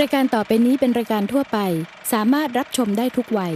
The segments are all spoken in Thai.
รายการต่อไปนี้เป็นรายการทั่วไป สามารถรับชมได้ทุกวัย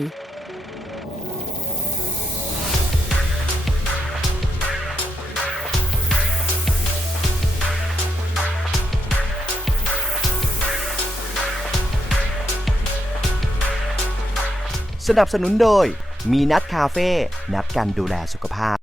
สนับสนุนโดย มีนัดคาเฟ่นัดกันดูแลสุขภาพ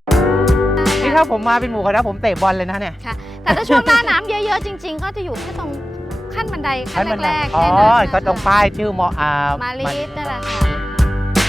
นี่ถ้าผมมาเป็นหมู่คณะผมเตะบอลเลยนะเนี่ย ค่ะ แต่ถ้าช่วงหน้าน้ำเยอะๆ จริง ๆ ก็จะอยู่แค่ตรง ขั้นบันไดขั้นมัแรกๆอ๋อแค่นั้นก็ตรงป้ายชื่อมออามาลิสนั่นแหละค่ะ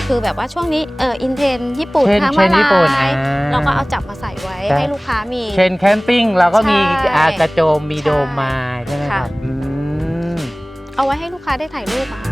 คือแบบว่าช่วงนี้เอออินเทรนด์ญี่ปุ่นเชนทั้งเชมานญี่ปุ่นลายอ่ เราก็เอาจับมาใส่ไว้ใช่ให้ลูกค้ามี เชนแคมปิ้งเราก็มีใช่อากระโจมมีใช่โดมมาใช่ไหมคค่ะ รับอืมเอาไว้ให้ลูกค้าได้ถ่ายรูปอะ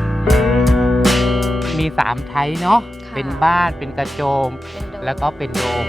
มีสามไทยเนาะค่ะ เป็นบ้านเป็นกระโจม เป็นโดมแล้วก็เป็นโดม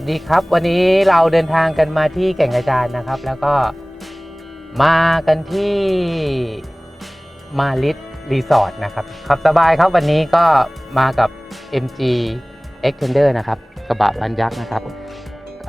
วัสดีครับ วันนี้เราเดินทางกันมาที่แก่งกระจานนะครับ แล้วก็มากันที่มาลิสรีสอร์ทนะครับขับสบายครับวันนี้ก็มากับ MG Extender นะครับกระบะพันยักษ์นะครับ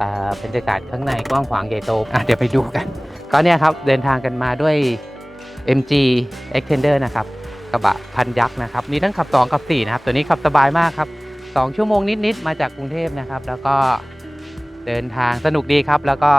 อ่าบรรยากาศข้างในกว้างขวางใหญ่โตอะเดี๋ยวไปดูกัน ก็เนี่ยครับเดินทางกันมาด้วย MG Extender นะครับกระบะพันยักษ์นะครับมีทั้งขับ2ขับ 4 นะครับ ตัวนี้ขับสบายมากครับ 2 ชั่วโมงนิด ๆ มาจากกรุงเทพนะครับ แล้วก็ เดินทางสนุกดีครับ แล้วก็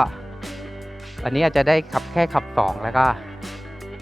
วันนี้อาจจะได้ขับแค่ขับ2แล้วก็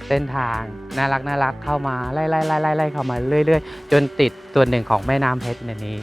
เส้นทางน่ารักน่ารักเข้ามาไล่ไล่ไล่ไล่ไล่เข้ามาเรื่อยๆ จนติดส่วนหนึ่งของแม่น้ำเพชรในนี้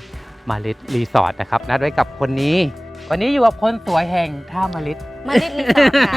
มาลิสรีสอร์ทนะครับ นัดไว้กับคนนี้ วันนี้อยู่กับคนสวยแห่งท่ามาลิสมาลิสรีสอร์ทค่ะ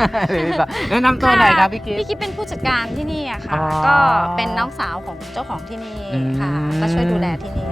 รีสอร์ทแนะนำตัวหน่อยครับพี่กิ๊ฟพี่กิ๊ฟเป็นผู้จัดการที่นี่อะค่ะอ๋อก็เป็นน้องสาวของเจ้าของที่นี่ค่ะอืมก็ช่วยดูแลที่นี่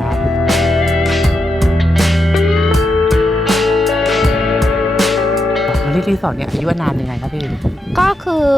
ครับมาลิสรีสอร์ทเนี่ยอายุนานยังไงครับพี่ก็คือ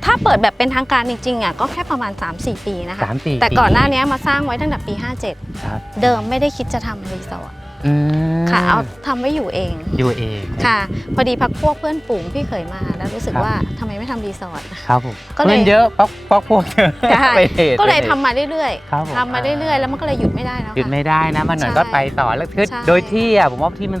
ถ้าเปิดแบบเป็นทางการจริงๆอะก็แค่ประมาณ 3-4 ปีนะคะ สามสี่แต่ก่อนหน้าปีนี้มาสร้างไว้ตั้งแต่ปี ครับ 57 เดิมไม่ได้คิดจะทำรีสอร์ท อืมค่ะเอาทำไว้อยู่เองอยู่เองค่ะ พอดีพักพวกเพื่อนฝูงพี่เคยมาแล้วรู้สึกครับว่าทำไมไม่ทำรีสอร์ท ครับผมก็เลยเพื่อนเยอะป๊อกป๊อกพวกเยอะใช่ไปเหตุก็เลยไปหตุทำมาเรื่อยครับผๆทำมาเรื่อยๆ แล้วมันก็เลยหยุดไม่ได้แล้วหยุดค่ะ ไม่ได้นะมันหน่อยใช่ก็ไปต่อแล้วคือใช่ โดยที่อะผมว่าที่มัน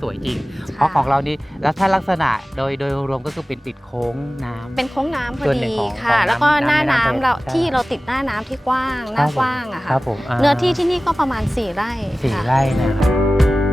สวยจริง เพราะค่ะของเรานี่แล้วถ้าลักษณะโดยโดยรวมก็คือเป็นติดโค้งน้ำ เป็นโค้งน้ำพอส่วนหนึ่ดีงของค่ะ ของแล้วก็น้ำหน้าน้ำน้ำเราใช่ ที่เราติดหน้าน้ำที่กว้างหน้ากว้างอะคค่ะรับผมาเนื้อที่ที่นี่ก็ประมาณ 4 ไร่สี่ค่ะ ไร่นะครับ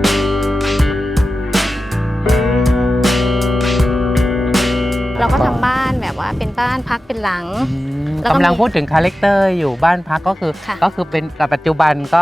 เราก็ทำบ้านแบบว่าเป็นบ้านพักเป็นหลัง อืมแล้วก็มีกำลังพูดถึงคาแรคเตอร์อยู่บ้านพักก็คือ ค่ะก็คือเป็นแต่ปัจจุบันก็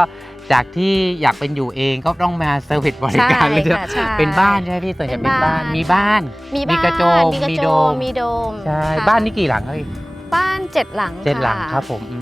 จากที่อยากเป็นอยู่เองก็ต้องมาเซอร์วิสบริการใช่เลยใช่ไหมค่ะใช่เป็นบ้านใช่ไหมพี่ส่วนใหญ่เป็เป็นนบ้าบ้าน นมีบ้าน มีมีบ้านกระโจมมีกระมีโจโดม มมีโดมใช่ค่ะบ้านนี่กี่หลังครับพี่บ้านเจ็ดหลังเจ็ดหลังะครับผมอื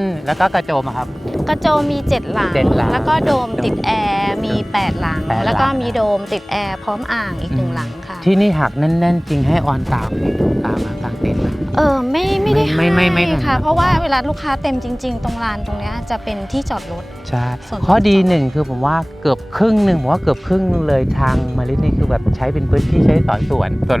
มแล้วก็กระโจมอะครับ กระโจมมีเจ็ดหลัง เจ็ดหลังแล้วก็โดมติดแอร์มีแปดหลัง แปดหลัง แล้วก็มีโดมติดแอร์พร้อมอ่างอีกหนึ่งหลังค่ะ ที่นี่หักแน่น ๆ จริงให้ออนตามให้ตามมากลางเต็นท์นะ เออไม่ไม่ได้ไม่ไม่ไม่ให้ไม่ค่ะ ไม่ เพราะว่าเวลาลูกค้าเต็มจริง ๆ ตรงลานตรงเนี้ยจะเป็นที่จอดรถ ใช่ส่วน ข้อดีที่สองหนึ่งคือผมว่าเกือบครึ่งหนึ่งผมว่าเกือบครึ่งหนึ่งเลยทางมาลิสนี่คือแบบใช้เป็นพื้นที่ใช้สอยส่วนส่วน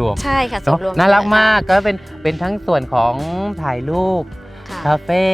รวมใช่ค่ะส่วนรวมน่ารักมากก็เป็นเป็นทั้งส่วนของถ่ายรูป ค่ะ คาเฟ่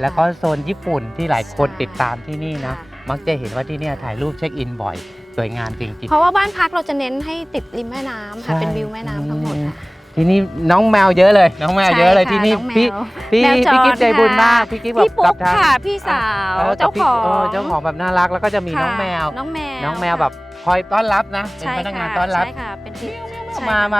แล้วก็โซนญี่ปุ่นที่หลายคนใช่ ติดตามที่นี่นะค่ะมักจะเห็นว่าที่เนี่ยถ่ายรูปเช็คอินบ่อย สวยงามจริง เพราะว่าบ้านพักเราจะเน้นให้ติดริมแม่น้ำค่ะใช่ เป็นวิวแม่น้ำทั้งหมดค่ะ ๆ ที่นี่น้องแมวเยอะเลย น้องแมวเยอะเลยใช่ที่นี่ค่ะองแมพี่วพี่แมวจรพี่กิ๊ฟใจบุญมากค่ะ พี่กิ๊ฟพี่ปุ๊กทางค่ะพี่สาวออเจ้าพี่ของเเจ้าของแบบน่ารักแล้วก็จะมีค่ะน้องแมว น้องแมวน้องแมวแบบคอยต้อนรับนะเป็นใช่พนักงานค่ะต้อนรับ ใช่ค่ะเป็นที่ใช่มาค่ะมา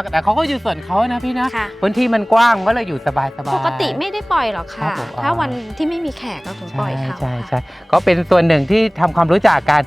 แต่เขาก็อยู่ส่วนเขานะพี่นะค่ะ พื้นที่มันกว้างก็เลยอยู่สบายสบาย ปกติไม่ได้ปล่อยหรอกครัค่ะ บผมอ๋อ ถ้าวันที่ไม่มีแขกเราถึงปล่ใช่อยเขาใช่ค่ะ ใช่ก็เป็นส่วนหนึ่งที่ทำความรู้จักกัน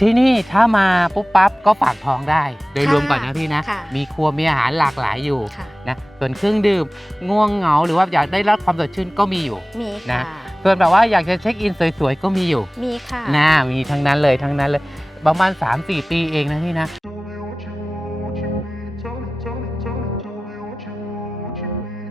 ที่นี่ถ้ามาปุ๊บปั๊บก็ฝากท้องได้ โดยรวมก่อนนะพี่นะ ค่ะ มีครัวมีอาหารหลากหลายอยู่ค่ะ นะส่วนเครื่องดื่มง่วงเหงาหรือว่าอยากได้รับความสดชื่นก็มีอยู่ มีนะค่ะส่วนแบบว่าอยากจะเช็คอินสวยๆก็มีอยู่ มีค่ะนะมีทั้งนั้นเลยทั้งนั้นเลย ประมาณ 3-4 ปีเองนะพี่นะ Tell me what you, what you need. Tell me, tell me, tell me, tell me, tell me, tell me, tell me.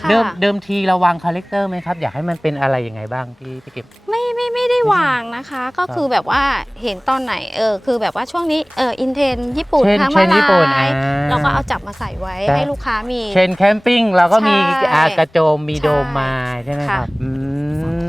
ค่ะ เดิมเดิมทีเราวางคาแรคเตอร์ไหมครับ อยากให้มันเป็นอะไรยังไงบ้างพี่พี่เก็บไม่ไม่ไม่ได้วางนะคะ ก็คือแบบว่าเห็นตอนไหนเออคือแบบว่าช่วงนี้เอออินเทนญี่ปุ่นเช่นทางเช่มานญี่ปุ่นลายอ่าเราก็เอาจับมาใส่ไว้ใช่ให้ลูกค้ามี เช่นแคมปิ้งเราก็มีใช่อ่ากระโจมมีใช่โดมมาใช่ไหมคค่ะ รับอื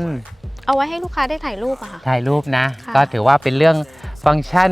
มเอาไว้ให้ลูกค้าได้ถ่ายรูปอะค่ะ ถ่ายรูปนะ ค่ะก็ถือว่าเป็นเรื่องฟังก์ชัน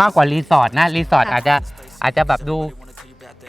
มากกว่ารีสอร์ทนะรีสอร์ทค่ะ อาจจะอาจจะแบบดู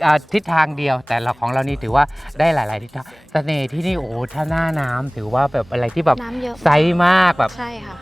อ่าทิศทางเดียว แต่เราของเรานี่ถือว่าได้หลาย ๆ ทิศทางเสน่ห์ที่นี่โอ้โหถ้าหน้าน้ำถือว่าแบบอะไรที่แบบน้ำเยอะ ไซส์มากแบบ ใช่ค่ะ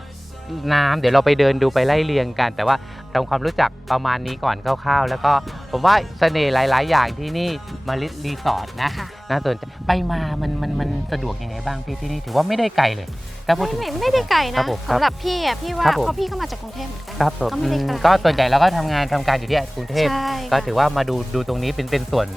น้ำเดี๋ยวเราไปเดินดูไปไล่เรียงกัน แต่ว่าทำความรู้จักประมาณนี้ก่อนคร่าวๆ แล้วก็ผมว่าเสน่ห์หลาย ๆ อย่างที่นี่มาริรีสอร์ทนะค่ะ น่าสนใจไปมามันมันมันสะดวกยังไงบ้างพี่ที่นี่ถือว่าไม่ได้ไกลเลย ถ้าพูดไม่ถึง ไม่ไม่ได้ไกลครันะบผมครับสำหรับพี่อะพี่ว่าครับผม เพราะพี่ก็มาจากกรุงเทพเหมือนกัน ครับผมก็ไม่ได้ไกล อืมก็ส่วนใหญ่เราก็ทำงานทำการอยู่ที่กรุงเทพ ใช่ ก็ค่ะถือว่ามาดูดูตรงนี้เป็นเป็นส่วน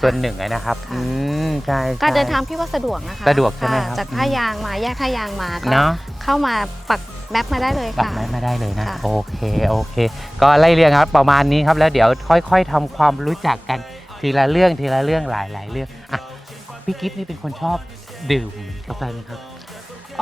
ส่วนหนึ่งอะนะครับ ค่ะ อืมใช่การใช่เดินทางพี่ว่าสะดวกนะคะสะดวกใช่ไหมครับะจากท่ายางมาแยกท่ายางมาก็เนาะเข้ามาปักแมปมาได้เลยปรับค่ะ ไม้มาได้เลยนะ ค่ะ โอเคโอเค ก็ไล่เรียงครับประมาณนี้ครับแล้วเดี๋ยวค่อย ๆทำความรู้จักกันทีละเรื่องทีละเรื่องหลายๆเรื่องอะพี่กิฟต์นี่เป็นคนชอบดื่มกาแฟไหมครับ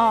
อ๋อ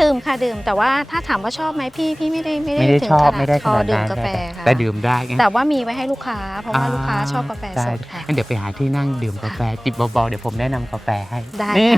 ดื่มค่ะดื่ม แต่ว่าถ้าถามว่าชอบไหมพี่พี่ไม่ได้ไม่ได้ไม่ได้ถึงชอบขนาดไม่ได้ขพอนาดดื่มนั้นกาแฟแต่ค่ะแต่ดื่มได้ไง แต่ว่ามีไว้ให้ลูกค้า เพราะว่าลูกค้าชอบกาแฟสได้ดค่ะ งั้นเดี๋ยวไปหาที่นั่งดื่มกาแฟจิบเบาๆเดี๋ยวผมแนะนำกาแฟให้ได้ นี่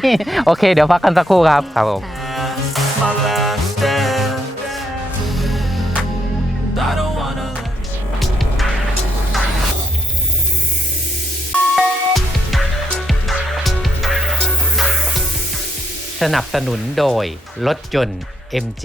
โอเค เดี๋ยวพักกันสักครู่ครับครับผม ค่ะ สนับสนุนโดยรถยนต์ MG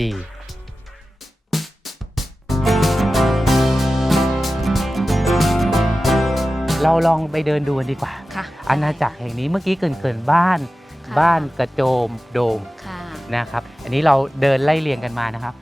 เราลองไปเดินดูกันดีกว่า ค่ะ อาณาจักรแห่งนี้เมื่อกี้เกินเกินๆบ้าน ค่ะบ้านกระโจมโดมค่ะ นะครับ อันนี้เราเดินไล่เรียงกันมานะครับ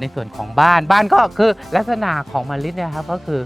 ในส่วนของบ้านบ้านก็คือลักษณะของมาริสเนี่ยครับก็คือ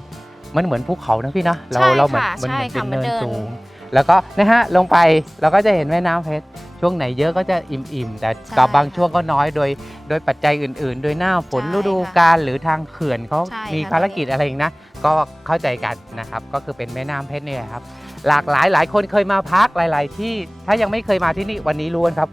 มันเหมือนภูเขานะพี่นะเราใช่เราเหมือนค่ะมันเหมือนใช่เป็นค่ะเนินมันเดิน สูง แล้วก็นะฮะลงไปเราก็จะเห็นแม่น้ำเพชรช่วงไหนเยอะก็จะอิ่มๆ แต่กับบางช่วงก็น้อยโดย โดยปัจจัยอื่น ๆ โดยหน้าฝนฤดูกาลหรือทางเขื่อนเขาใช่มีค่ะ ภารกิจอะไรอีกนะ ก็เข้าใจกันนะครับ ก็คือเป็นแม่น้ำเพชรเนี่ยครับ หลากหลายหลายคนเคยมาพักหลาย ๆ ที่ถ้ายังไม่เคยมาที่นี่วันนี้ล้วนครับ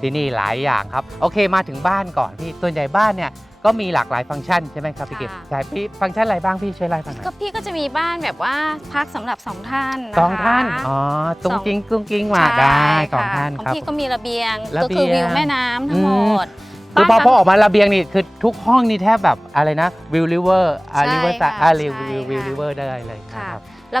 ที่นี่หลายอย่างครับ โอเคมาถึงบ้านก่อนพี่ส่วนใหญ่บ้านเนี่ย ก็มีหลากหลายฟังก์ชันใช่ไหมครับพี่เกศค่ะใช่พี่ฟังก์ชันอะไรบ้างพี่ช่วยไล่าให้ฟังหน่อยก็พี่ก็จะมีบ้านแบบว่าพักสำหรับสองท่านนะคะ สองท่านอ๋อตุ้งสอง กิ้งกุ้งกิ้งมาใช่ได้สองค่ะท่านของครับ พี่ก็มีระเบียงระก็เบียงคือวิวแม่น้ำทั้งหมด คือพอบ้านพอออกมาระเบียงนี่คือทุกห้องนี่แทบแบบอะไรนะวิวริเวอร์อ่าใช่ริเวอร์ค่ะอ่าริวใช่วิววิวค่ะ ริเวอร์ได้เลยค่ะ ครับ แล้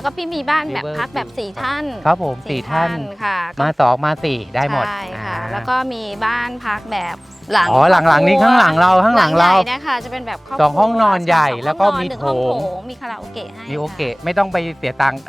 วก็พี่มีบ้านแบบ River พักแบบ View สี่ท่านครับผมสี่ท่านค่ะ มาสองมาสี่ได้หมดใช่ค่ะอ่าแล้วก็มีบ้านพักแบบหลังอ๋อหลังๆนี้ข้างหลังเราข้างหลังเราใญ่นะคะจะเป็นแบบครบสองห้องนอนใหญ่สองห้องแล้วก็นอนมีหนึ่งโถห้องงโถงมีคาราโอเกะให้นี่โอเคค่ะไม่ต้องไปเสียตังค์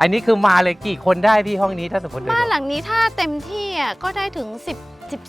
อันนี้คือมาเลยกี่คนได้พี่ห้องนี้ถ้าสมมติเดินบ้านหลังนี้ถ้าเต็มที่อะก็ได้ถึง 10 14สิบ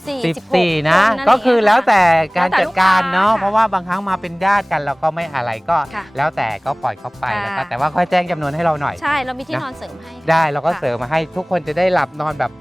16สี่นะคอไรก็คือแล้วแต่การแล้วแต่จัดการเนาะลูกค้าเพราะว่าบางครั้งมาเป็นญาติกันเราก็ไม่อะไรก็ ค่ะแล้วแต่ก็ปล่อยเขาไปค่ะ แล้วก็แต่ว่าค่อยแจ้งจำนวนให้เราหน่อย ใช่ เรามีที่นะนอนเสริมให้ค่ะ ได้เราก็ค่ะ เสริมมาให้ทุกคนจะได้หลับนอนแบบ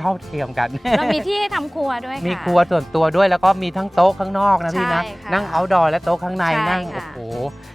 เท่าเทียมกัน เรามีที่ให้ทำครัวด้วยค่ะ มีครัวส่วนตัวด้วยแล้วก็มีทั้งโต๊ะข้างนอกนะพี่นะ ใช่ค่ะนั่งเอาดอและโต๊ะข้างในใช่นั่งค่ะ โอ้โห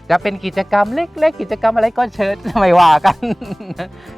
จะเป็นกิจกรรมเล็กๆกิจกรรมอะไรก็เชิญไม่ว่ากัน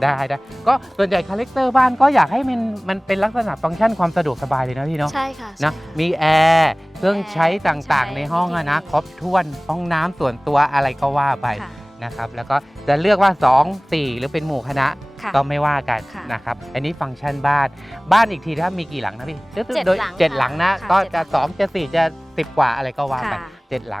ได้ได้ก็ส่วนใหญ่คาแรคเตอร์บ้านก็อยากให้มันมันเป็นลักษณะฟังก์ชันความสะดวกสบายเลยนะพี่เนาะ ใช่ค่ะนะใช่มีแอร์เครื่องใช้ต่างๆ ใช่ในห้องอะนะ มี ครบถ้วนห้องน้ำส่วนตัวอะไรก็ว่าไปค่ะ นะครับ แล้วก็จะเลือกว่า 2 4 หรือเป็นหมู่คณะค่ะ ก็ไม่ว่ากันค่ะนะครับ อันนี้ฟังก์ชันบ้าน บ้านอีกทีถ้ามีกี่หลังนะพี่เจ็ดโดยหลังเจ็ดหลังนะ ค่ะก็เจ็จะดหลัง2จะ4จะ10กว่าอะไรก็ว่าไปค่ะ เจ็ดหลั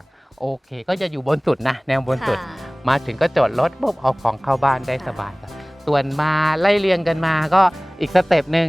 ง โอเค ก็จะอยู่บนสุดนะ แนวบนสุด ค่ะ มาถึงก็จอดรถปุ๊บเอาของเข้าบ้านได้ค่ะสบายครับส่วนมาไล่เรียงกันมาก็อีกสเต็ปหนึ่ง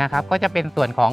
นะครับ ก็จะเป็นส่วนของ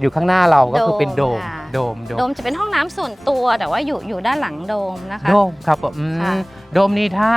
อยู่ข้างหน้าเราก็คือเป็นโดมค่ะโดม โดโดมมจะเป็นห้องน้ำส่วนตัวแต่ว่าอยู่อยู่ด้านหลังโดมนะคะ โดมครับผมอืมค่ะ โดมนี้ถ้า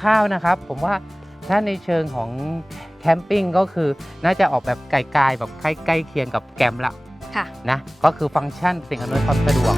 คร่าวๆนะครับ ผมว่า ถ้าในเชิงของแคมปิ้งก็คือน่าจะออกแบบไกลๆแบบใกล้ๆเคียงกับแกรมละค่ะนะก็คือฟังก์ชันสิ่งอำนวยความสะดวก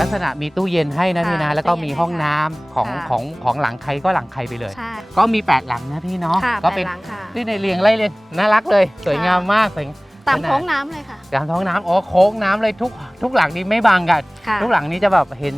ลักษณะมีตู้เย็นให้นะค่ะพี่นะแล้วก็ตู้เย็นมีห้องน้ำของค่ะ ของของหลังใครก็หลังใครไปเลย ใช่ก็มี 8 หลังนะพี่เนาะค่ะก็แปเป็ดนหลังค่ะ ที่ในเรียงไล่เรียงน่ารักเลย สวยงามมากสวย ตามขนาด โค้งน้ำเลยค่ะตามท้องน้ำอ๋อโค้งน้ำเลยทุกทุกหลังนี้ไม่บางกัน ค่ะ ทุกหลังนี้จะแบบเห็น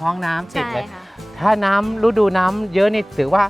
ท้องน้ำติดใช่เลย ค่ะถถ้าน้ำฤดูน้ำเยอะนี่ถือว่า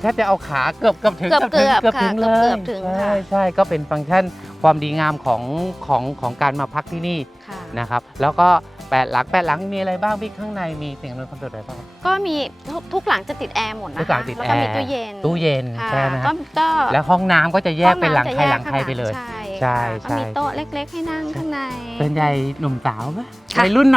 แทบจะเอาขาเกือบเกือบถึงเกือบถึงเกือบถึงค่ะเลยเกือบถึงค่ะ ใช่ใช่ก็เป็นฟังก์ชันความดีงามของของของการมาพักที่นี่ค่ะ นะครับ แล้วก็ แปดหลังแปดหลังมีอะไรบ้างพี่ข้างในมีสิ่งอำนวยความสะดวกอะไรบ้างครับก็มีทุกทุกหลังจะติดแอร์หมดนะคะทุกหลังติดแล้วก็มีแอร์ตู้เย็นตู้เย็นค่ะใช่ไหมก็ก็แล้วห้องน้ำก็จะแยกเป็นหลังใครหลังใครไปเลย ใช่ใช่ค่ะใช่ก็มีโต๊ะเล็ก ๆ ให้นั่งข้างในส่วนใหญ่หนุ่มสาวไหมค่ะ วัยรุ่นห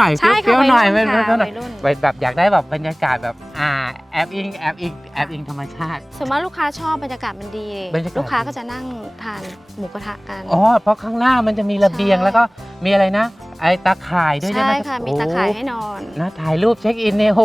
น่อยใช่เปรี้ค่ะยวๆหน่อยวัยรุ่นไม่ค่ะไม่หน่อยวัยรุ่นไปแบบอยากได้แบบบรรยากาศแบบอ่าแอบอิงแอบอิงแอบอิงธรรมชาติสมมติลูกค้าชอบบรรยากาศมันดี บรรยากาศ ลูกค้าก็จะนั่งทานหมูกระทะกัน อ๋อเพราะข้างหน้ามันจะมีระเบียงใช่ แล้วก็มีอะไรนะ ไอ้ตาข่ายด้วยใช่ไหมใช่ค่ะ มีตะข่ายให้โอ้นอนนะถ่ายรูปเช็คอินเนี่ยโห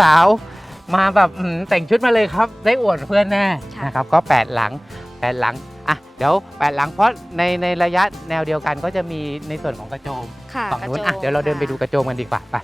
สาวๆ มาแบบอืมแต่งชุดมาเลยครับ ได้อวดเพื่อนแน่ค่ะนะครับก็ 8 หลัง 8 หลังอะเดี๋ยว 8 หลังเพราะในในระยะแนวเดียวกันก็จะมีในส่วนของกระโจมค่ะฝั่งนู้นกระอะโจมเดี๋ยวเราเดินไปค่ะดูกระโจมกันดีกว่าไป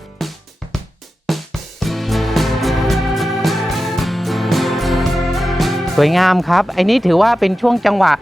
สวยงามครับไอ้นี้ถือว่าเป็นช่วงจังหวะ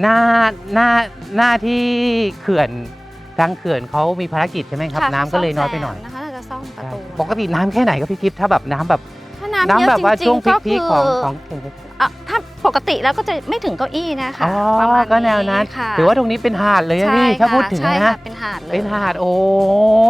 หน้าหน้าหน้าที่เขื่อน ทางเขื่อนเขามีภารกิจใช่ไหมครับ ค่ะน้ำก็เลยน้อยไปหน่อยซ่มแซมนะคะน่าจะซ่อมประตูปกติน้ำแค่ไหนครับพี่ทิพย์ถ้าแบบน้ำแบบถ้าน้ำน้ำเยอะแบบจว่าริช่วงงๆก็พีคือคๆของของเขื่อนอะถ้า ปกติแล้วก็จะไม่ถึงเก้าอี้นะคะอ๋อประมาณก็แนวนั้นค่ะถือว่าตรงนี้เป็นหาดเลยนะใช่นี่ถ้าค่ะพูดถึงใช่นะค่ะเป็นหาดเลยเป็นหาดโอ้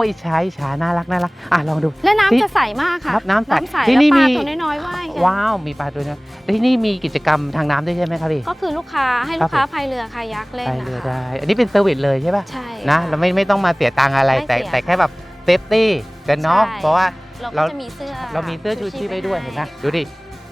อิจฉาอิจฉาน่ารักน่ารักอะลองดู และที่น้ำจะใสมากค่ะครับน้ำใสใสที่แล้วนี่ปลามีตัวน้อยๆว่ายกันว้าวมีปลาตัวนี้ที่นี่มีกิจกรรมทางน้ำด้วยใช่ไหมครับพี่ก็คือลูกค้าให้ลูกค้าพายเรือคายักเล่นไปนะเรือคะได้ อันนี้เป็นเซอร์วิสเลยใช่ป่ะใช่นะค่เราไม่ไม่ต้องมาเสียตังค์อะไรไม่แต่เสียแต่แค่แบบเซฟตี้กันเนาะใช่เพราะว่าเราเราก็จะมีเสื้อเรามีเสื้อชูชีพไปด้วยเห็นไหมดูดิ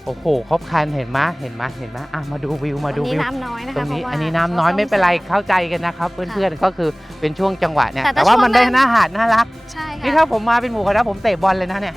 โอ้โหครบครันเห็นไหมเห็นไหมเห็นไหมอะมาดูวิวมาดูวันนี้วิว น้ำน้อยนะตรคะงนี้เพราะว่าอันนี้น้ำน้อยไม่เป็นไรเข้าใจกันนะครับเพื่อนๆก็คือเป็นช่วงจังหวะเนี่ยแต่ถ้าแต่ว่าช่วงมันได้นั้นหน้าหาดน่ารักใช่นี่ค่ะถ้าผมมาเป็นหมู่คณะผมเตะบอลเลยนะเนี่ย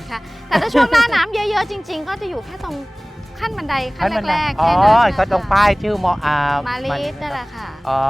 แต่ถ้าช่วงหน้าน้ำเยอะๆจริง ๆ ก็จะอยู่แค่ตรงขั้นบันไดขั้นขั้นบันไดแรกๆอ๋อแค่นั้นนะคะก็ตรงป้ายชื่อมออ่ามามาลิสนั่นแหละค่ะ อ๋อ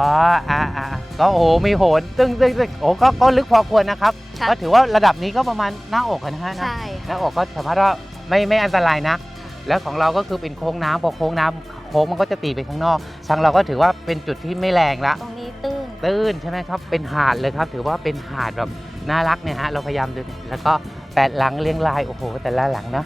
อ่าอ่าก็โอ้โหมีโหนตึ้งตึ้งตึ้งโอ้ก็ก็ลึกพอควรนะครับ ค่ะ ก็ถือว่าระดับนี้ก็ประมาณหน้าอกอะนะฮะนะใช่หค่ะน้าอกก็สามารถว่าไม่ไม่อันตรายนักค่ะ แล้วของเราก็คือเป็นโค้งน้ำพอโค้งน้ำโค้งมันก็จะตีไปข้างนอกทางเราก็ถือว่าเป็นจุดที่ไม่แรงละ ตรงนี้ตื้น ตื้นใช่ไหมครับ เป็นหาดเลยครับ ถือว่าเป็นหาดแบบน่ารักเนี่ยฮะ เราพยายามดูเนี่ยแล้วก็แปดหลังเรียงราย โอ้โห แต่ละหลังนะ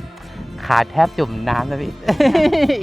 ขาแทบจุ่มน้ำเลยพี่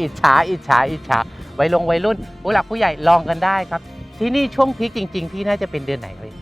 อิจฉา อิจฉา อิจฉา วัยลงวัยรุ่น ผู้หลักผู้ใหญ่ลองกันได้ครับ ที่นี่ช่วงพีคจริง ๆ ที่น่าจะเป็นเดือนไหนเลย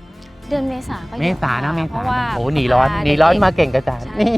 เดือนเมษาก็อยู่เมษานะ เมเพษาราะว่านะโอ้หนีร้อนพาหนีร้อนเด็กๆมาเก่งกระจายใช่นี่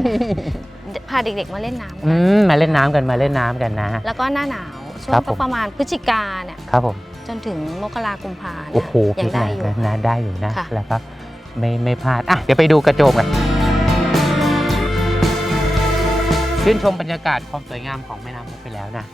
พาเด็กๆมาเล่นน้ำอืกันมมาเล่นน้ำกันมาเล่นน้ำกันนะ แล้วก็หน้าหนาวช่วครังบผม ประมาณพฤศจิกาเนี่ยครับผม จนถึงมกรากุมภาเนี่ยโอ้โหยัพีงคไหนได้อยู่ นะนะได้อยู่นะ ค่ะ แล้วก็ไม่ไม่พลาด อะ เดี๋ยวไปดูกระโจมกันชื่นชมบรรยากาศความสวยงามของแม่น้ำมุกไปแล้วนะ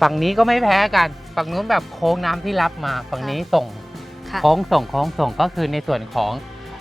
ฝั่งนี้ก็ไม่แพ้กัน ฝั่งนู้นแบบโค้งน้ำที่รับมา ฝั่งนี้ส่งค่ะ โค้งส่งโค้งส่งก็คือในส่วนของ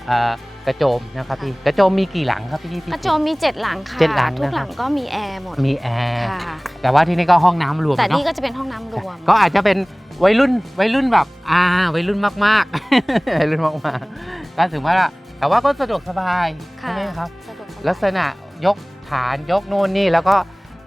เอ่อ กระโจมนะครับค่ะพี่กระโจมมีกี่หลังครับพี่พี่ กระโจมมีเจ็ดหลังค่ะ เจ็ดหลังทุกนะครับหลังก็มีแอร์หมดมีแอร์ค่ะ แต่ว่าที่นี่ก็ห้องน้ำรวมแต่เนาะนี่ก็จะเป็นห้องน้ำรวม ก็อาจจะเป็นวัยรุ่นวัยรุ่นแบบอ่าวัยรุ่นมากๆ วัยรุ่นมากๆก็ถือว่าแต่ว่าก็สะดวกสบายค่ะใช่ไหมครับ สะดวกสบายลักษณะยกฐานยกโน่นนี่แล้วก็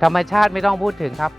ธรรมชาติไม่ต้องพูดถึงครับ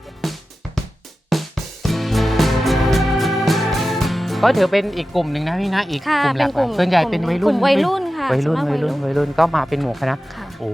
ก็ถือเป็นอีกกลุ่มหนึ่งนะพี่นะอีกค่ะกลุ่มหเป็ลันกกลุ่มส่วนใหญ่เป็นกวัยลุ่รุ่นมวัยรุ่นค่ะ วัยรุ่นส่วมากวัยรุ่นวัยรุ่นก็มาเป็นหมู่คณะ ค่ะ โอ้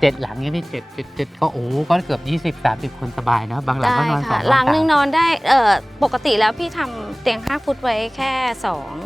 เจ็ดหลังนี่นี่เจ็ดเจ็ดเจ็ดก็โอ้ก็เกือบ20 30คนสบายนะ บางหลังได้ก็นอนสอค่ะงหลังหนึ่งสามนอนได้เอ่อปกติแล้วพี่ทำเตียง 5 ฟุตไว้แค่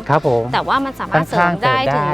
ครับผม2แต่ว่ามันสามารถเสริมข้างๆได้เสริถึมงได้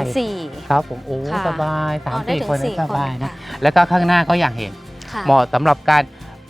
4 ครับผมโอ้ค่ะ สบายสามนอนได้สี่ถึงคนนี่สี่สคนบายนะค่ะแล้วก็ข้างหน้าก็อย่างเห็น ค่ะ เหมาะสำหรับการ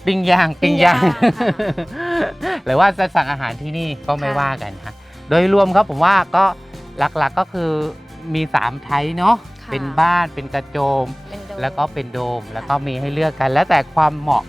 ปิ้งย่างปิ้ปิ้งงย่าย่างงค่ะหรือว่าจะสั่งอาหารที่นี่ก็ไม่ค่ะ ว่ากันนะโดยรวมครับผมว่าก็หลักๆก็คือ มี3ไทยเนาะค่ะ เป็นบ้านเป็นกระโจม เป็นโดม แล้วก็เป็นโดมแล้วก็มีให้เลือกกัน แล้วแต่ความเหมาะ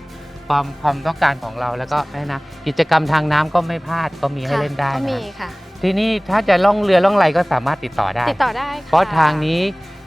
ความความต้องการของเราแล้วก็นะนะกิจกรรมทางน้ำก็ไม่พลาดก็มีให้ค่ะเล่นได้ก็มีนะค่ะ ที่นี่ถ้าจะล่องเรือล่องไหลก็สามารถติดต่อได้ ติดต่อได้ค่ะเพราะทางนี้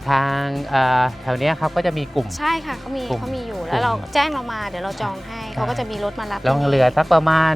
ทางเอ่อแถวเนี้ยครับก็จะมีกลุ่ม ใช่ค่ะเขามีกลุ่มเขามีอยู่กลุ่แล้วมเราแจ้งเรามาเดี๋ยวเราจองให้ เขาก็จะมีรถมารับล่องเรือสักประมาณ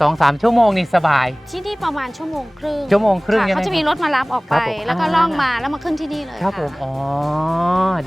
สองสามชั่วโมงนี่สบาย ที่นี่ประมาณชั่วโมงครึ่งชั่วโมงครึ่งค่ะใช่ไหมเขาจะมีรถมารับออกครัไปบผมแล้วก็อ่า ล่องมาแล้วมาขึ้นที่นี่เลยครับะผมอ๋อ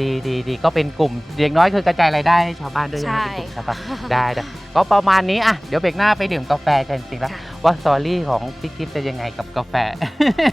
ดีดีดีก็เป็นกลุ่มอย่างน้อยคือกระจายรายได้ให้ชาวบ้านด้วยใช่ นะเป็นกลุ่มชาวบ้านได้ได้ก็ประมาณนี้อะเดี๋ยวเบรกหน้าไปดื่มกาแฟกันจริงๆแล้ว ค่ะ ว่าสตอรี่ของพี่กิฟจะยังไงกับกาแฟ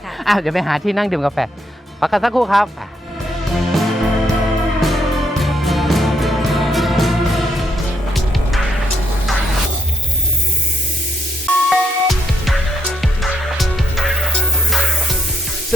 ค่ะ อะเดี๋ยวไปหาที่นั่งดื่มกาแฟพักกันสักครู่ครับอะ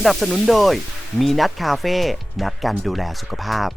นับสนุนโดย มีนัดคาเฟ่นัดกันดูแลสุขภาพ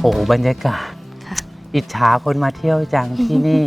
โอ้โหบรรยากาศ ค่ะ อิจฉาคนมาเที่ยวจังที่นี่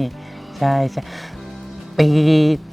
ใช่ใช่ปี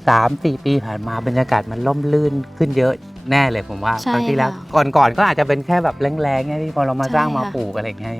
สามสี่ปีผ่านมาบรรยากาศมันล่มลื่นขึ้นเยอะแน่เลยผมว่าใช่ครั้งที่แล้วค่ะก่อนก่อนๆก็อาจจะเป็นแค่แบบแรงๆไงที่พอเรามาใช่สร้างมาค่ะ ปลูกอะไรอย่างเงี้ย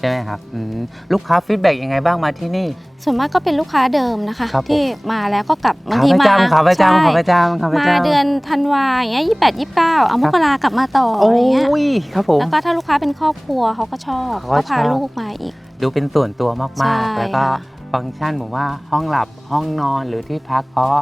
ใช่ไหมครับอืมลูกค้าฟีดแบ็กยังไงบ้างมาที่นี่ ส่วนมากก็เป็นลูกค้าเดิมนะคะ ครับผม ที่มาแล้วก็กลับบางขาทีประมาจำขาประจำใช่ขาประจำขาประมาจำ เดือนธันวาอย่างเงี้ยยี่แปดยี่เก้าเอามกรากลับมาต่อโอ้อะไรเงี้ยยครับผม แล้วก็ถ้าลูกค้าเป็นครอบครัวเขาก็ชอบเขาก็ก็พาชอบ ลูกมาอีก ดูเป็นส่วนตัวใช่มากๆแล้วก็ค่ะ ฟังก์ชันผมว่าห้องหลับห้องนอนหรือที่พักเพราะ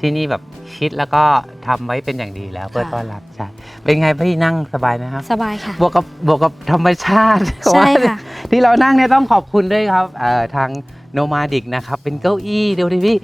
ที่นี่แบบคิดแล้วก็ทำไว้เป็นอย่างดีแล้วเพื่อต้อนรับใช่เป็นไงพี่นั่งสบายไหมครับ สบายค่ะ บวกกับบวกกับธรรมชาติใช่ค่ะ ที่เรานั่งเนี่ยต้องขอบคุณด้วยครับเอ่อทางโนมาดิกนะครับ เป็นเก้าอี้เดี๋ยวดิพี่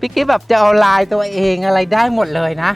พี่กิ๊ฟแบบจะเอาลายตัวเองอะไรได้หมดเลยนะ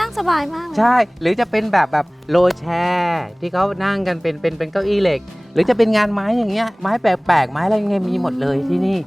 นั่งสบายมากเลยใช่หรือจะเป็นแบบแบบโลแชร์ที่เขานั่งกันเป็นเป็นเป็นเก้าอี้เหล็ก หรือจะเป็นงานไม้อย่างเงี้ยไม้แปลกๆไม้อะไรเงี้ยมีหมดเลยที่นี่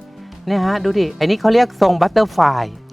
เนี่ยฮะดูดิอันนี้เขาเรียกทรงบัตเตอร์ไฟอ๋อ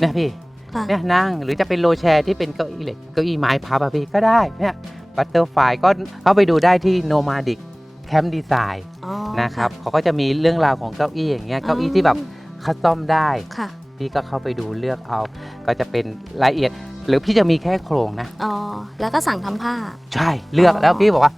เนี่ยพี่ค่ะเนี่ยนั่งหรือจะเป็นโลแชร์ที่เป็นเก้าอี้เหล็กเก้าอี้ไม้พับอะพี่ก็ได้เนี่ยบัตเตอร์ไฟก็เข้าไปดูได้ที่โนมาดิกแคมป์ดีไซน์อ๋อนะครับเขาก็จะมีเรื่องราวของเก้าอี้อย่างเงี้ยเก้าอี้ที่แบบคัสตอมได้ ค่ะพี่ก็เข้าไปดูเลือกเอา ก็จะเป็นรายละเอียด หรือพี่จะมีแค่โครงนะ อ๋อแล้วก็สั่งทำผ้า ใช่เลือกอ๋อ แล้วพี่บอกว่า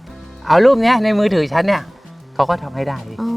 เอารูปเนี้ยในมือถือฉันเนี่ยเขาก็ทำให้ได้อ๋อ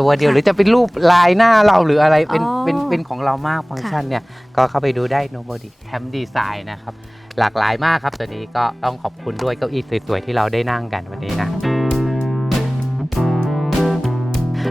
ตัวเดียวค่ะหรือจะเป็นรูปลายหน้าเราหรืออะไรเป็นอ๋อเป็นเป็นของเรามากฟังก์ชันเนี่ย ก็เข้าไปดูได้ n o b o d y Camp Design นะครับ หลากหลายมากครับตัวนี้ก็ต้องขอบคุณด้วยเก้าอี้สวยๆที่เราได้นั่งกันวันนี้นะ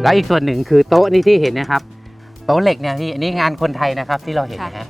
แล้วอีกส่วนหนึ่งคือโต๊ะนี่ที่เห็นนะครับ โต๊ะเหล็กเนี่ยพี่อันนี้งานคนไทยนะครับที่เราเห็นนะฮะ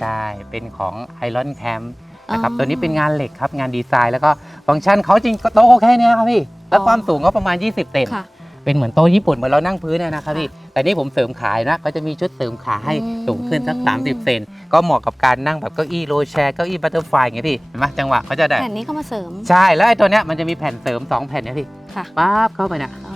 ใช่เป็นของ Iron Camp นะครับอ๋อตัวนี้เป็นงานเหล็กครับ งานดีไซน์แล้วก็ฟังก์ชันเขาจริงก็โต๊ะเขาแค่เนี้ยครับพี่ แล้วอ๋อความสูงก็ประมาณ 20 เต็มค่ะ เป็นเหมือนโต๊ะญี่ปุ่นเหมือนเรานั่งพื้นเนยนะครับพี่แต่นี่ผมเสริมขายนะก็จะมีชุดเสริมขาให้อืมสูงขึ้นสัก 30 เซนก็เหมาะกับการนั่งแบบเก้าอี้โรลแชร์เก้าอี้บัตเตอร์ไฟอย่างเงี้ยพี่เห็นไหมจังหวะเขาจะได้แผ่นนี้เข้ามาเสริมใช่แล้วไอ้ตัวเนี้ยมันจะมีแผ่นเสริม 2 แผ่นเนี่ยพี่ค่ะปั๊บเข้าไปเนี่ยอ๋อ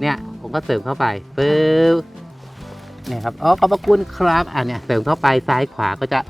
เนี่ยผมก็เสริมเข้าไปปึ๊บเนี่ยครับอ๋อขอบพระคุณครับอะเนี่ยเสริมเข้าไปซ้ายขวาก็จะ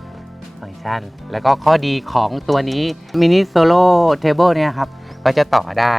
ฟังก์ชัน แล้วก็ข้อดีของตัวนี้มินิโซโล่เทเบิลเนี่ยครับก็จะต่อได้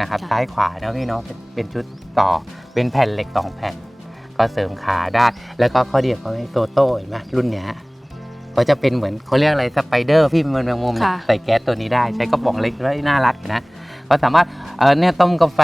นะครับค่ะซ้ายขวาเนาะพี่เนาะเป็นเป็นชุด ต่อเป็นแผ่นเหล็กสองแผ่น ก็เสริมขาได้ แล้วก็ข้อดีของเขาในโตโต้เห็นไหมรุ่นเนี้ยก็จะเป็นเหมือนเขาเรียกอะไรสไปเดอร์พี่มันแมงมุมเนี่ยค่ะ ใส่แก๊สตัวนี้ได้ใช้กระป๋องอืมเล็กแล้วน่ารักอยู่นะก็สามารถเออเนี่ยต้มกาแฟ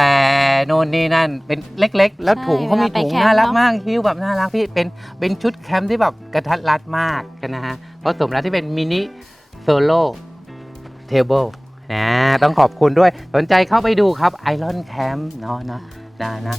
โน่นนี่นั่นเป็นเล็ก ๆ แล้วใช่ถุงเขามีเวลาไปถุงแคมป์น่ารักเนอะมากฮิ้วแบบน่ารักพี่เป็นเป็นชุดแคมป์ที่แบบกระทัดรัดมากกันนะฮะผสมแล้วที่เป็นมินิโซโล่เทเบิลนะต้องขอบคุณด้วยสนใจเข้าไปดูครับไอรอนแคมป์เนาะเนาะ นะนะ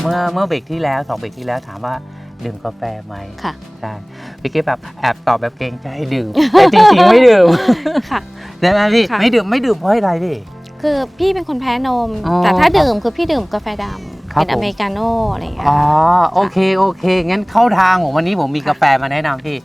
เมื่อเมื่อเบรกที่แล้วสองเบรกที่แล้วถามว่าดื่มกาแฟไหมค่ะใช่พี่กิ๊ฟแบบแอบตอบแบบเกรงใจดื่มแต่จริงๆไม่ดื่มค่ะใช่ไหมพี่ค่ะไม่ดื่มไม่ดื่มเพราะอะไรพี่คือพี่เป็นคนแพ้นมอ๋อแต่ถ้าดื่มคือพี่ดื่มกาแฟดำครับเป็นผมอเมริกาโน่อะไรอย่างเงี้ยอ๋อโอเคโอเคงั้นเข้าทางผมวันนี้ผมมีกาแฟมาแนะนำพี่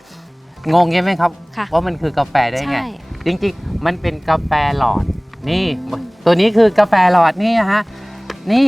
งงใช่ไหมครับค่ะว่ามันคือกาแฟได้ไงใช่จริงๆ มันเป็นกาแฟหลอด นี่ตัวนี้คือกาแฟหลอดนี่ฮะนี่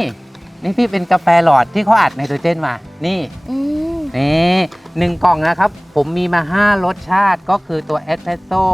นี่พี่เป็นกาแฟหลอดที่เขาอัดไนโตรเจนมา นี่อืมนี่หนึ่งกล่องนะครับ ผมมีมา 5 รสชาติก็คือตัวเอสเ e รสโซ่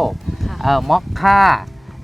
ค่ะเอ่อมอคค่า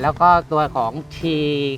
แล้วก็ตัวของที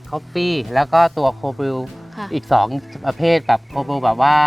คอฟฟี่แล้วก็ตัวโคบรูค่ะอีก 2 ประเภทแบบโคบรูแบบว่า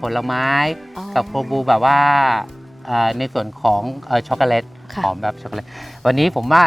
ผลไม้อ๋อกับโคบรูแบบว่าเอ่อในส่วนของเอ่อช็อกโกแลตค่ะหอมแบบช็อกโกแลตวันนี้ผมว่า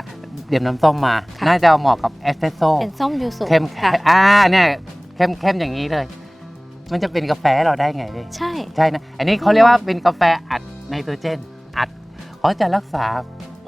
เดี่ยมน้ำส้มมา ค่ะ น่าจะเหมาะกับเอสเ e รสโซ่เป็นส้มยูสุเข้มค่ะ อ่าเนี่ยเข้มเข้มอย่างนี้เลย มันจะเป็นกาแฟให้เราได้ไงพี่ใช่ ใช่นะ อันนี้เขาเรียกว่าเป็นกาแฟอัดไนโตรเจน อัดเขาจะรักษา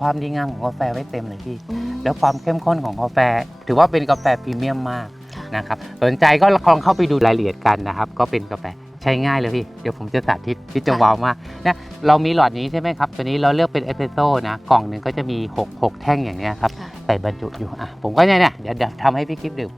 ความดีงามของกาแฟไว้เต็มเลยพี่อืมแล้วความเข้มข้นของกาแฟ ถือว่าเป็นกาแฟพรีเมียมมากค่ะ นะครับสนใจก็ลองเข้าไปดูรายละเอียดกันนะครับ ก็เป็นกาแฟ ใช้ง่ายเลยพี่ เดี๋ยวผมจะสาธิตพี่จะว้าวมากนะเรามีหลอดนี้ใช่ไหมครับ ตัวนี้เราเลือกเป็นเอสเปรสโซ่นะ กล่องหนึ่งก็จะมี 6 6 แท่งอย่างเนี้ยครับค่ะใส่บรรจุอยู่อะผมก็เนี่ยเนี่ยเดี๋ยวเดี๋ยวทำให้พี่กิฟดื่ม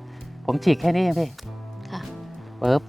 ผมฉีกแค่นี้เองพี่ค่ะปึ๊บ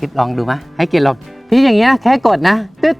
คิดลองดูไหมให้กินลองพี่อย่างเงี้ยแค่กดนะตึ๊ด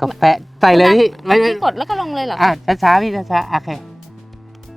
กาแฟใส่เลยพี่ไม่ไม่พี่กดแล้วก็ลงเลยเหรออะช้าๆพี่ช้าๆโอเค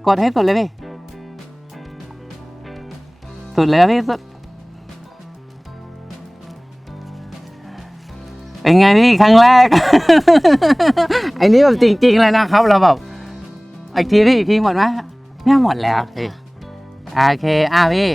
กดให้สุดเลยพี่สุดเลยครับพี่สุด เป็นไงพี่ครั้งแรก ไอ้นี่แบบจริง ๆ เลยนะครับ เราแบบอีกทีพี่อีกทีหมดไหมเนี่ยหมดแล้วพี่โอเคอะพี่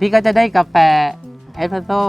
พี่ก็จะได้กาแฟเอสเปรสโซ่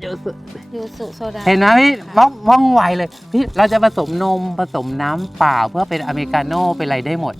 เยอะสุดยูสุโซดาเห็นไหมพี่ว่องว่องไวเลยพี่เราจะผสมนมผสมน้ำเปล่าเพื่อเป็นอเมริกาโน่เป็นอะไรได้หมด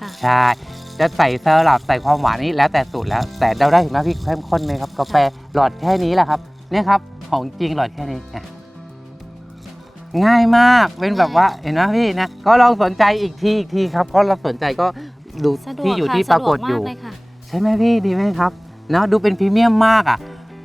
ค่ะใช่จะใส่สลับใส่ความหวานนี่แล้วแต่สูตรแล้ว แต่เราได้เห็นไหมพี่เข้มข้นไหมครับ กาแฟหลอดแค่นี้แหละครับเนี่ยครับ ของจริงหลอดแค่นี้อะ ง่ายมากเป็นแบบว่าเห็นไหมพี่นะก็ลองสนใจอีกทีอีกทีครับก็เราสนใจก็ดูสะดวกที่อยู่ค่ะที่ปรากฏอยู่ สะดวมากเลยค่ะ ใช่ไหมพี่ดีไหมครับเนาะดูเป็นพรีเมียมมากอะ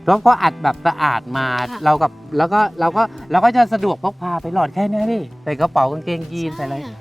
แล้วก็อัดแบบสะอาดมาค่ะ เรากับแล้วก็เราก็เราก็จะสะดวกพกพาไปหลอดแค่เนี้ยพี่ใส่กระเป๋ากางเกงยีนใส่อะไร ใช่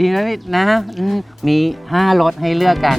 ดีไหมพี่นะอืมมี 5รถให้เลือกกัน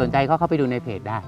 สนใจก็เข้าไปดูในเพจได้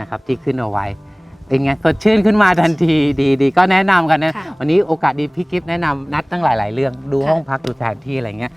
นะครับ ที่ขึ้นเอาไว้ เป็นไงสดชื่นขึ้นมาทันทีดีดีก็แนะนำกันนะค่ะ วันนี้โอกาสดีพี่กิฟต์แนะนำนัดตั้งหลาย ๆ เรื่องดูค่ะห้องพักดูสถานที่อะไรเงี้ย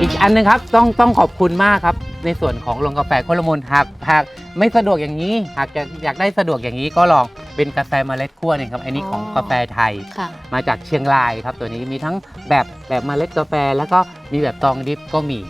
อีกอันหนึงครับต้องต้องขอบคุณมากครับ ในส่วนของโรงกาแฟโคลมูลหากหากไม่สะดวกอย่างนี้หากจะอยากได้สะดวกอย่างนี้ก็ลองเป็นกาแฟเมล็ดคั่วนี่ครับอันนี้ของกาแฟไทย ค่ะ มาจากเชียงรายครับตัวนี้มีทั้งแบบแบบเมล็ดกาแฟ แล้วก็มีแบบตองดิฟก็มี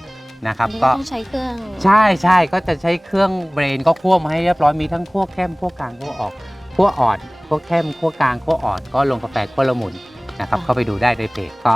นะครับอันนี้ก็ต้องใช้เครื่องใช่ใช่ก็จะใช้เครื่องเบรนก็คั่วมาให้เรียบร้อยมีทั้งคั่วเข้มคั่วกลางคั่วออกคั่วอ่อนคั่วเข้มคั่วกลางคั่วอ่อนก็ลงกาแฟคั่วละมุนนะครับเข้าไปดูได้ในเพจก็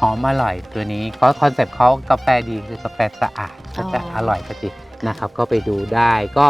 หอมอร่อยตัวนี้ก็คอนเซ็ปต์เขากาแฟดีคือกาแฟสะอาดก็จะอร่อยกะจินะครับก็ไปดูได้ก็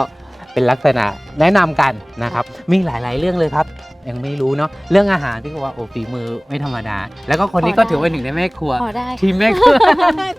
เป็นลักษณะแนะนำกันนะครับ มีหลาย ๆ เรื่องเลยครับ ยังไม่รู้เนาะเรื่องอาหารพี่ก็ว่าโอ้ฝีมือไม่ธรรมดา แล้วก็คนนี้ก็ถือว่าหนึ่งในแม่ครัว พอได้ ทีมแม่ครัว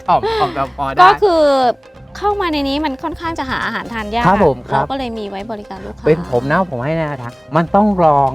ถ่อมถ่อมเราพอได้ ก็คือเข้ามาในนี้มันค่อนข้างจะหาอาหารทานยากครับผมครับ เราก็เลยมีไว้บริการลูกค้า เป็นผมนะผมให้แนะทางมันต้องลอง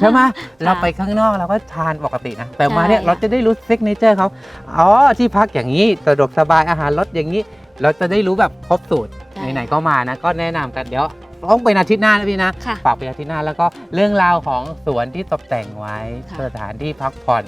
ใช่ไหมเราไปข้างนอกเราก็ทานปกตินะ แต่มาเนี่ยใช่ เราจะได้รู้ซิกเนเจอร์เขาอ๋อที่พักอย่างนี้สะดวกสบายอาหารรสอย่างนี้ เราจะได้รู้แบบครบสูตรใช่ไหนๆก็มานะ ก็แนะนำกันเดี๋ยว ต้องเป็นอาทิตย์หน้านะพี่นะค่ะฝากเป็นอาทิตย์หน้าแล้วก็เรื่องราวของสวนที่ตกแต่งไว้ค่ะสถานที่พักผ่อน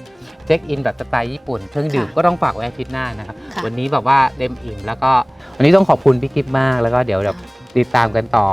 เช็คอินแบบสไตล์ญี่ปุ่นเครื่องดื่มค่ะก็ต้องฝากไว้อาทิตย์หน้านะครับค่ะ วันนี้แบบว่าเต็มอิ่มแล้วก็วันนี้ต้องขอบคุณพี่กิฟมากแล้วก็เดี๋ยวแบบติดตามกันต่อ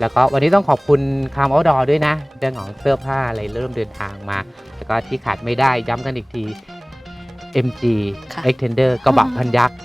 แล้วก็วันนี้ต้องขอบคุณคามเอาดอด้วยนะเรื่องของเสื้อผ้าอะไรเริ่มเดินทางมา แล้วก็ที่ขาดไม่ได้ย้ำกันอีกที MG ค่ะ Extender กระบะพันยักษ์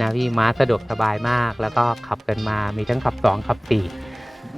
นะพี่ม้าสะดวกสบายมาก แล้วก็ขับกันมามีทั้งขับ 2 ขับ 4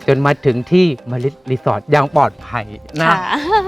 จนมาถึงที่มาริรีสอร์ทอย่างปลอดภัยนะค่ะ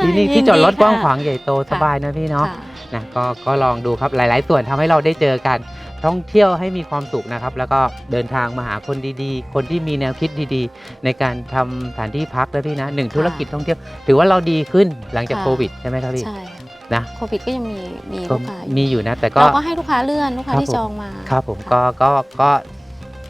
ที่นี่ยิที่จอดรถค่ะกว้างขวางใหญ่โตสบายนะพี่เนาะ ค่ะ นะก็ก็ลองดูครับหลาย ๆ ส่วนทำให้เราได้เจอกัน ท่องเที่ยวให้มีความสุขนะครับ แล้วก็เดินทางมาหาคนดีๆ คนที่มีแนวคิดดีๆ ในการทำสถานที่พักนะพี่นะหนึ่งค่ะธุรกิจท่องเที่ยว ถือว่าเราดีขึ้นหลังจากค่ะ โควิดใช่ไหมครับพี่ ใช่ค่ะนะ โควิดก็ยังมีมีก็ลูกค้าอยู่มีอยู่นะ แต่ก็ เราก็ให้ลูกค้าเลื่อนลูกค้าครับที่ผม จองมา ครับผมะก็ก็ก็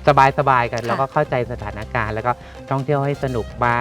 สบายสบายๆกันค่ะแล้วก็เข้าใจสถานการณ์แล้วก็ท่องเที่ยวให้สนุกมา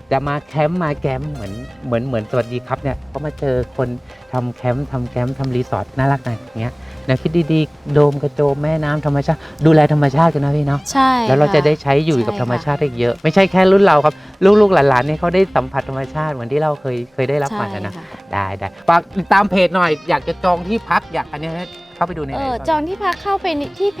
จะมาแคมป์มาแคมป์เหมือนเหมือนเหมือนสวัสดีครับเนี่ยก็มาเจอคนทำแคมป์ทำแคมป์ทำรีสอร์ทน่ารักหน่อยอย่างเงี้ยแนวคิดดีๆ โดมกระโจมแม่น้ำธรรมชาติ ดูแลธรรมชาติกันนะพี่เนาะใช่แล้วเราค่จะได้ใช้อยู่ใช่กับธรรมค่ะชาติได้เยอะ ไม่ใช่แค่รุ่นเราครับ ลูกๆหลานๆเนี่ยเขาได้สัมผัสธรรมชาติเหมือนที่เราเคยเคยได้รับมานะนะใช่ค่ได้ได้ฝากติดตามเพจหน่อย อยากจะจองที่พักอยากอันเนี้ยให้ เข้าไปดูในเอไหนอบ้างจองที่พักเข้าไปที่เพ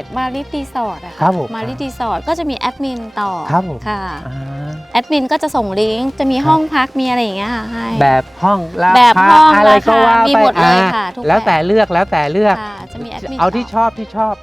จมาริรีสอร์ทอะครับผม มาริรีสอร์ทก็จะมีแอดมินต่อครับผม ค่ะอ่า แอดมินก็จะส่งลิงก์จะมีครับ ห้องพักมีอะไรอย่างเงี้ยค่ะให้ แบบห้องราแบบคาห้องอะไรก็ราคาว่ามีไปหมดเลยอ่าค่ะทุกแล้วแบบแต่เลือกแล้วแต่เลือก ค่ะจะมีแอดมินเอาที่ชอบที่ชอบ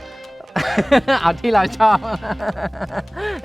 เอาที่เราชอบ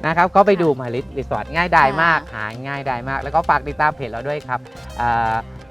นะครับก็ไปดูมาลิสรีสอร์ทง่ายดายมาก หาง่ายดายมาก แล้วก็ฝากติดตามเพจเราด้วยครับ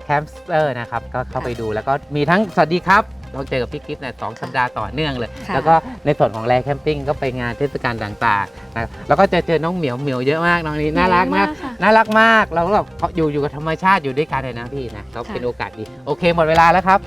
แคมสเตอร์นะครับ ก็เข้าไปดูแล้วก็มีทั้งสวัสดีครับ เราเจอกับพี่กิฟต์เนี่ยสองสัปดาห์ต่อเนื่องเลย ค่ะ แล้วก็ในส่วนของแรแคมปิ้งก็ไปงานเทศกาลต่างๆนะแล้วก็จะเจอน้องเหมียวเหมียวเยอะมากน้องนี้น่ารักเยอะมาก ค่ะ น่ารักมาก เราก็แบบอยู่อยู่กับธรรมชาติอยู่ด้วยกันเลยนะพี่นะก็ค่ะ เป็นโอกาสดี โอเคหมดเวลาแล้วครับ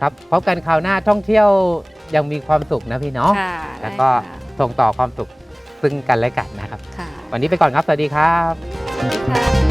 ครับพบกันคราวหน้าท่องเที่ยวยังมีความสุขนะพี่เนาะ ค่ะแล้วก็ได้ส่งต่อความสุขซึ่งกันและกันนะครับ ค่ะวันนี้ไปก่อนครับ สวัสดีครับค่ะ